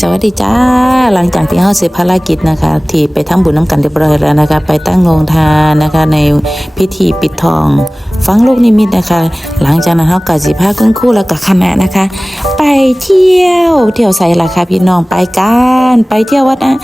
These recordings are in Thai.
สวัสดีจ้า หลังจากที่เฮาเสร็จภารกิจนะคะ ที่ไปทำบุญน้ำกันเรียบร้อยแล้วนะคะ ไปตั้งโรงทานนะคะ ในพิธีปิดทองฟังลูกนิมิตนะคะ หลังจากนั้นเฮาก็สิพาคุณครูแล้วก็คณะนะคะ ไปเที่ยวเที่ยวไสล่ะคะพี่น้องไปกันไปเที่ยววัดนะ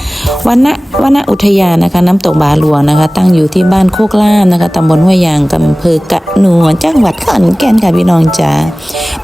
วันนะวันนะอุทยานนะคะ น้ำตกบาหลวงนะคะ ตั้งอยู่ที่บ้านโคกล่านนะคะตำบลห้วยยางอำเภอกะหนวนจังหวัดขอนแก่นค่ะพี่น้องจ้า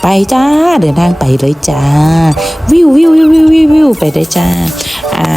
ไปจ้าเดินทางไปเลยจ้าวิววิววิววิววิววิวไปได้จ้าอ่า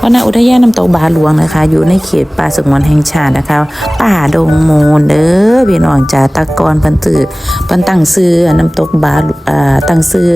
วนอุทยานน้ำตกบาหลวงนะคะ อยู่ในเขตป่าสงวนแห่งชาตินะคะ ป่าดงโมนเด้อพี่น้องจ้าตะกอนเพันตือเพันตั้งซื้อน้ำตกบาอ่าตั้งซื้อ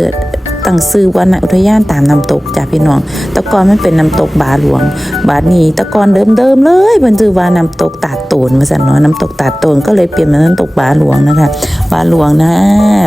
ตั้งซื้อวันอุทยานตามน้ำตกจ้าพี่น้อง ตะกอนมันเป็นน้ำตกบาหลวง บาดนี้ตะกอนเดิมๆเลยเพิ่นชื่อว่าน้ำตกตาดโตนมาสั่นเนาะน้ำตกตาดโตนก็เลยเปลี่ยนเป็นน้ำตกบาหลวงนะคะ บาหลวงนะ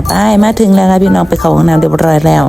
ไปมาถึงแล้วค่ะพี่น้องไปเข้าห้องน้ำเรียบร้อยแล้ว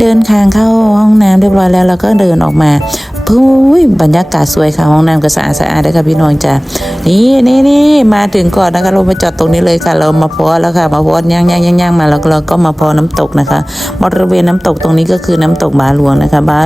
เดินทางเข้าห้องน้ำเรียบร้อยแล้วเราก็เดินออกมา พุ้ยบรรยากาศสวยค่ะห้องน้ำก็สะอาดสะอาดเลยค่ะพี่น้องจ้ะนี่นี่นี่มาถึงก่อนนะคะเรามาจอดตรงนี้เลยค่ะ เรามาพอแล้วค่ะมาพอย่างย่างย่างย่างมาแล้วเราก็มาพอน้ำตกนะคะบริเวณน้ำตกตรงนี้ก็คือน้ำตกบาหลวงนะคะบา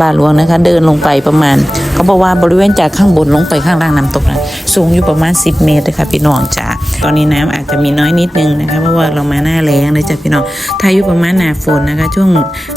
บาหลวงนะคะ เดินลงไปประมาณเขาบอกว่าบริเวณจากข้างบนลงไปข้างล่างน้ำตกนะสูงอยู่ประมาณ 10 เมตรเลยค่ะพี่น้องจ้ะตอนนี้น้ำอาจจะมีน้อยนิดนึงนะคะเพราะว่าเรามาหน้าแล้งนะจ๊ะพี่น้องถ้าอยู่ประมาณหน้าฝนนะคะ ช่วง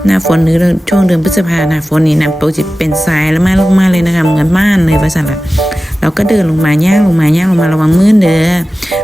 หน้าฝนหรือช่วงเดือนพฤษภาหน้าฝนนี่น้ำตกจะเป็นทรายแล้วมาลงมาเลยนะคะเหมือนบ้านเลยว่าสันละเราก็เดินลงมาย่างลงมาย่างลงมาระวังมืดเด้อ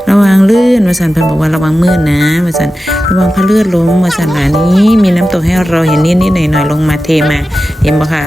ระวังลื่นว่าสันเพิ่นบอกว่าระวังมืดนะว่าสันระวังพระเลือดล้มว่าสันหลานี้มีน้ำตกให้เราเห็นนิดนิดหน่อยหน่อยลงมาเทมาเห็นบ่ค่ะ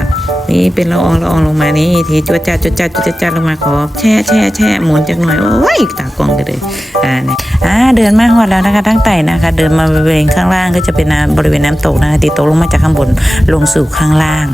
นี่เป็นละอองละอองลงมานี่ทีจวดจัดจวดจัดจวดจัดลงมาขอแช่แช่แช่หมุนจักหน่อยโอ้ยตากล้องกันเลยอ่าเนี่ยอ่าเดินมาหอดแล้วนะคะทั้งไต่นะคะ เดินมาบริเวณข้างล่างก็จะเป็นน้ำบริเวณน้ำตกนะคะติดตกลงมาจากข้างบนลงสู่ข้างล่าง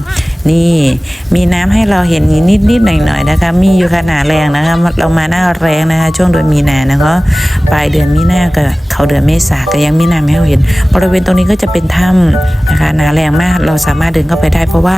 นี่มีน้ำให้เราเห็นนิดนิดๆหน่อยหน่อยๆนะคะ มีอยู่ขนาดแรงนะคะ เรามาหน้าแรงนะคะ ช่วงเดือนมีนานะคะปลายเดือนมีนาก็เขาเดือนเมษาก็ยังมีน้ำให้เราเห็น บริเวณตรงนี้ก็จะเป็นถ้ำนะคะหนาแรงมากเราสามารถเดินเข้าไปได้ เพราะว่า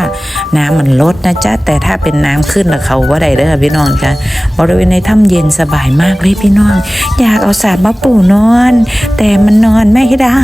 น้ำมันลดนะจ๊ะแต่ถ้าเป็นน้ำขึ้นแล้วเขาว่าใดเด้อพี่น้องจ้ะบริเวณในถ้ำเย็นสบายมากเลยพี่น้อง อยากเอาสาดมาปูนอน แต่มันนอนไม่ได้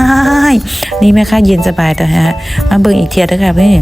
นี่แม่ค่ะเย็นสบายแต่ฮะมาเบิ่งอีกเทียเด้อค่ะพี่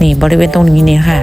นี่บริเวณตรงนี้เนี่ยค่ะ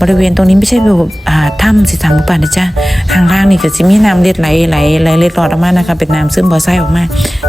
บริเวณตรงนี้ไม่ใช่แบบถ้ำสิสามหมู่านะจ๊ะข้างล่างนี่ก็จะมีน้ำเล็ดไหลไหลไหลเล็ดรอดออกมานะคะเป็นน้ำซึมบ่อไส้ออกมา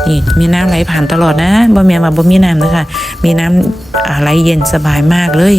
นี่มีน้ำไหลผ่านตลอดนะบ่แม่นว่าบ่มีน้ำนะคะ มีน้ำไหลเย็นสบายมากเลย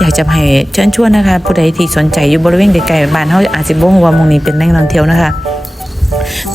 อยากจะให้เชิญชวนนะคะ ผู้ใดที่สนใจอยู่บริเวณใกลๆบ้านเฮาอาจสิบ่ฮู้ว่ามองนี้เป็นแหล่งท่องเที่ยวนะคะ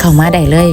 เข้ามาได้เลย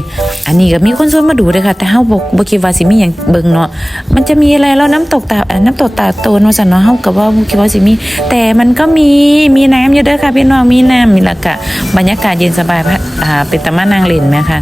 อันนี้ก็มีคนชวนมาดูเลยค่ะ แต่เฮาบ่บ่คิดว่าสิมีหยังเบิ่งเนาะมันจะมีอะไรแล้วน้ำตกตาน้ำตกตาโตนว่าซั่นเนาะเฮาก็ว่าบ่คิดว่าสิมี แต่มันก็มีมีน้ำอยู่เด้อค่ะพี่น้องมีน้ำมีละกะบรรยากาศเย็นสบายอ่าเป็นตะมานั่งเล่นไหมคะ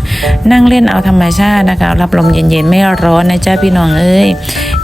นั่งเล่นเอาธรรมชาตินะคะ รับลมเย็นๆ ไม่ร้อนนะจ๊ะพี่น้องเอ้ย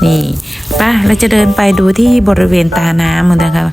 นี่ป่ะเราจะเดินไปดูที่บริเวณตาน้ำนะคะ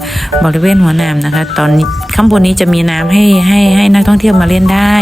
บริเวณหัวน้ำนะคะ ตอนนี้ข้างบนนี้จะมีน้ำให้ให้ให้นักท่องเที่ยวมาเล่นได้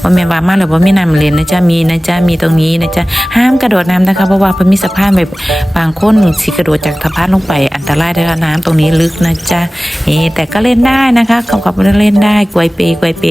บ่แม่ว่ามาแล้วบ่มีน้ำเล่นนะจ๊ะมีนะจ๊ะมีตรงนี้นะจ๊ะห้ามกระโดดน้ำนะคะเพราะว่าเพิ่นมีสะพานแบบบางคนสิกระโดดจากสะพานลงไปอันตรายนะคะน้ำตรงนี้ลึกนะจ๊ะนี่แต่ก็เล่นได้นะคะเขากับเล่นได้กวยเปกวยเป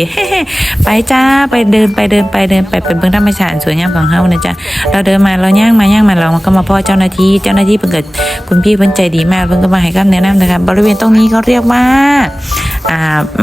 ไปจ้าไปเดินไปเดินไปเดินไปเป็นเบื้องธรรมชาติสวยงามของเฮานะจ๊ะเราเดินมาเราย่างมาย่างมาเราก็มาพ่อเจ้าหน้าที่เจ้าหน้าที่เพิ่นก็คุณพี่เพิ่นใจดีมากเพิ่นก็มาให้คำแนะนำนะคะบริเวณตรงนี้เขาเรียกว่า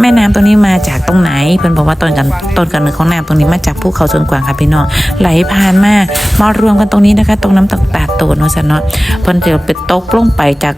แม่น้ำตรงนี้มาจากตรงไหน เพิ่นบอกว่าต้นกันต้นกันเนิดของน้ำตรงนี้มาจากภูเขาสวนกวางค่ะพี่น้องไหลผ่านมามารวมกันตรงนี้นะคะ ตรงน้ำตกตาดโตนว่าซั่นเนาะเพิ่นจะไปตกลงไปจาก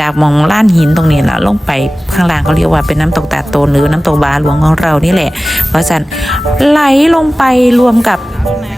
จากมองล้านหินตรงนี้แหละลงไปข้างล่างเขาเรียกว่าเป็นน้ำตกตาดโตนหรือน้ำตกบาหลวงของเรานี่แหละ เพราะฉะนั้นไหลลงไปรวมกับ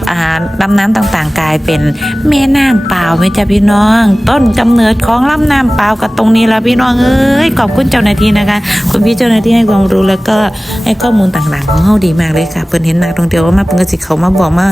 อ่าลำน้ำต่างๆ กลายเป็นแม่น้ำเปล่าไหมจ๊ะพี่น้อง ต้นกำเนิดของลำน้ำเปล่ากับตรงนี้ละพี่น้องเอ้ยขอบคุณเจ้าหน้าที่นะคะคุณพี่เจ้าหน้าที่ให้ความรู้แล้วก็ให้ข้อมูลต่างๆ ของเฮาดีมากเลยค่ะเพิ่นเห็นนักท่องเที่ยวว่ามาเพิ่นก็สิเขามาบอกมา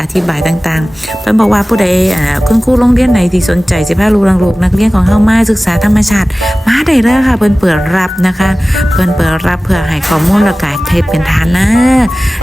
อธิบายต่างๆเพิ่นบอกว่าผู้ใดอ่าคุณครูโรงเรียนไหนที่สนใจสิพาลูกลังลูกนักเรียนของเฮามาศึกษาธรรมชาติ มาได้เลยค่ะเพิ่นเปิดรับรับนะคะ เพิ่นเปิดรับเพื่อให้ข้อมูลและกายเทศเป็นฐานนะ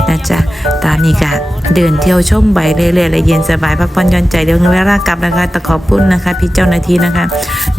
นะจ๊ะตอนนี้ก็เดินเที่ยวชมใบเรื่อยๆและเย็นสบายพักผ่อนหย่อนใจเดี๋ยวเวลากลับนะคะแต่ขอบคุณนะคะ พี่เจ้าหน้าที่นะคะ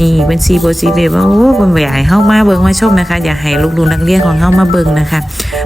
นี่เป็นซีโบซีเบว่าโอ้เป็นใหญ่เข้ามาเบิ่งมาชมนะคะ อยากให้ลูกดูนักเรียนของเข้ามาเบิ่งนะคะ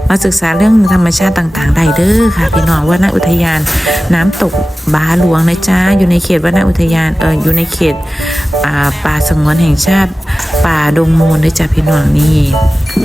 มาศึกษาเรื่องธรรมชาติต่างๆได้เด้อค่ะพี่น้องว่าณอุทยานน้ำตกบาหลวงนะจ๊ะอยู่ในเขตวนอุทยานเอออยู่ในเขตป่าสงวนแห่งชาติป่าดงมูลนะจ๊ะพี่น้องนี่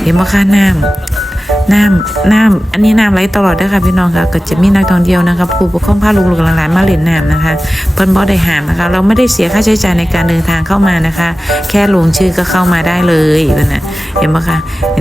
เห็นไหมคะน้ำน้ำน้ำอันนี้น้ำไหลตลอดด้อค่ะพี่น้องค่ะก็จะมีนักท่องเที่ยวนะคะผู้ปกครองพาลูกๆหลานๆมาเล่นน้ำนะคะ เพิ่นบ่ได้ห้ามนะคะ เราไม่ได้เสียค่าใช้จ่ายในการเดินทางเข้ามานะคะ แค่ลงชื่อก็เข้ามาได้เลยนน่ะเห็นบ่คะ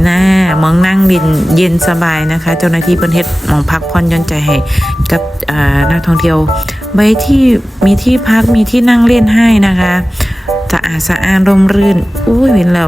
น่ามองนั่งดินเย็นสบายนะคะ เจ้าหน้าที่เพิ่นเฮ็ดมองพักผ่อนย่อนใจให้กับนักท่องเที่ยวไว้ที่มีที่พักมีที่นั่งเล่นให้นะคะ สะอาดสะอ้านร่มรื่น อุ้ยเห็นแล้ว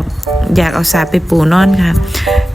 อยากเอาสาไปปูนอนค่ะ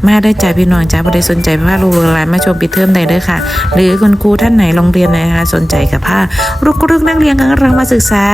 มาได้ใจพี่น้องจ้าบ่ได้สนใจพาลูกหลานมาชมปิดเทอมใดเด้อค่ะ หรือคุณครูท่านไหนโรงเรียนไหนนะคะสนใจกับผ้าลูกลูกนักเรียนกำลังมาศึกษา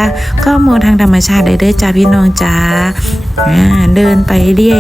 ข้อมูลทางธรรมชาติได้เด้อจ้าพี่น้องจ้าเดินไปเรื่อ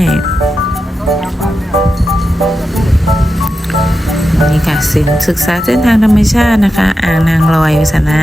ย สินศึกษาเส้นทางธรรมชาตินะคะ อ่างนางลอยวิสนะ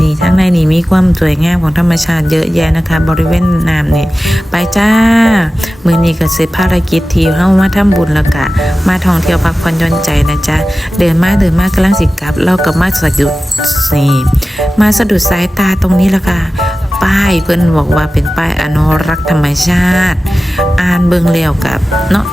นี่ทั้งในนี่มีความสวยงามของธรรมชาติเยอะแยะนะคะ บริเวณน้ำนี่ไปจ้ามือนี้ก็เสร็จภารกิจที่เฮามาทำบุญแล้วก็มาท่องเที่ยวพักผ่อนย่อนใจนะจ๊ะเดินมาเดินมากำลังสิกลับเราก็มาสะดุดนี่มาสะดุดสายตาตรงนี้ละค่ะป้ายเพิ่นบอกว่าเป็นป้ายอนุรักษ์ธรรมชาติ อ่านเบิ่งแล้วกับเนาะ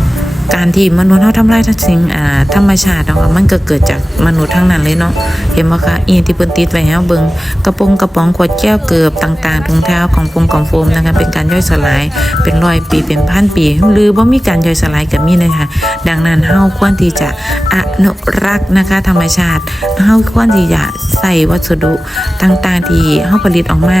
การที่มนุษย์เขาทำลายทัสิ่งอ่าธรรมชาติเนาะมันก็เกิดจากมนุษย์ทั้งนั้นเลยเนาะเห็นบ่คะอีที่เพิ่นติดไว้ให้เราเบิ่งกระโปรงกระป๋องขวดแก้วเกือบต่างๆถุงเท้าของฟงของโฟมนะคะเป็นการย่อยสลายเป็นร้อยปีเป็นพันปี หรือบ่มีการย่อยสลายก็มีเลยค่ะ ดังนั้นเฮาควรที่จะอนุรักษ์นะคะ ธรรมชาติเฮาควรที่จะใส่วัสดุต่างๆที่เฮาผลิตออกมา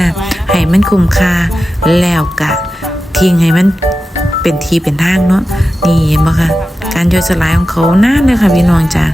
ให้มันคุ้มค่าแล้วก็ทิ้งให้มัน เป็นทีเป็นทางเนาะนี่เห็นปะคะการย่อยสลายของเขานานเลยค่ะพี่น้องจ้า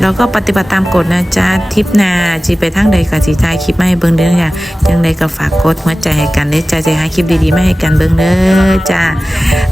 แล้วก็ปฏิบัติตามกฎนะจ๊ะทิปนาจีไปทางใดกับสีใจคลิปไม่ให้เบิ่งเด้อจ้ะจังใดก็ฝากกดหัวใจให้กันเด้อจ้าจะหาคลิปดีๆไม่ให้กันเบิ่งเด้อจ้า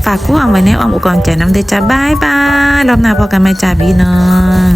ฝากกู้เอาไว้ในอ้อมอกอ้อมใจน้ำเด้อจ้าบายบายรอบหน้าพอกันไหมจ้าพี่น้อง